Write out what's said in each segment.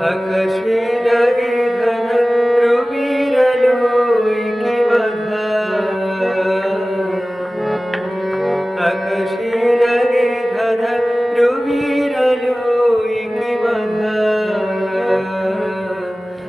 আকাশে লাগে ধারা রবির আলোয় কি বাধা? আকাশে লাগে ধাঁধা রবির আলোয় কি বাধা?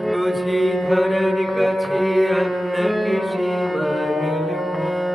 বুঝি ধরার কাছে আপনাকে সে মানিল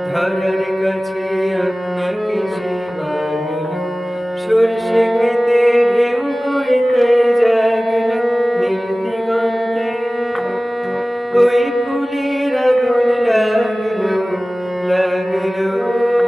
ধরার কাছে আপনাকে সে মানিল সরষে ওই ফুলের আগুন লাগল লাগল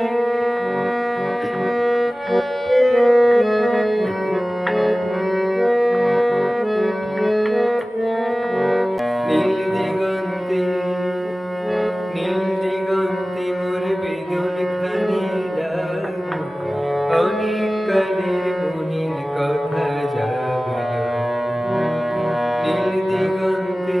দিগন্তে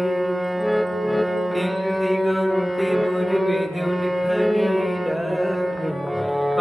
নীল দিগন্তে মোর বেদন খানি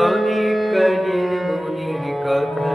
অনেক কালের মনের কথা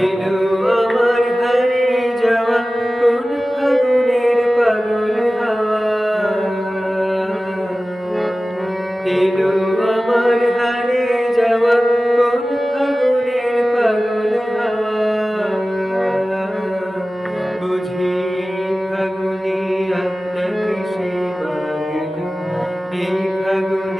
এলো আমার হারিয়ে যাওয়া কোন ফাগুনের পাগল হাওয়া এলো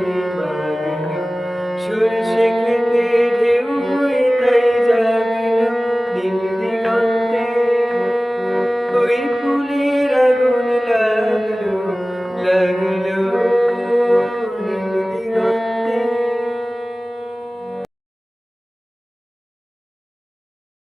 Shiva, Shiva,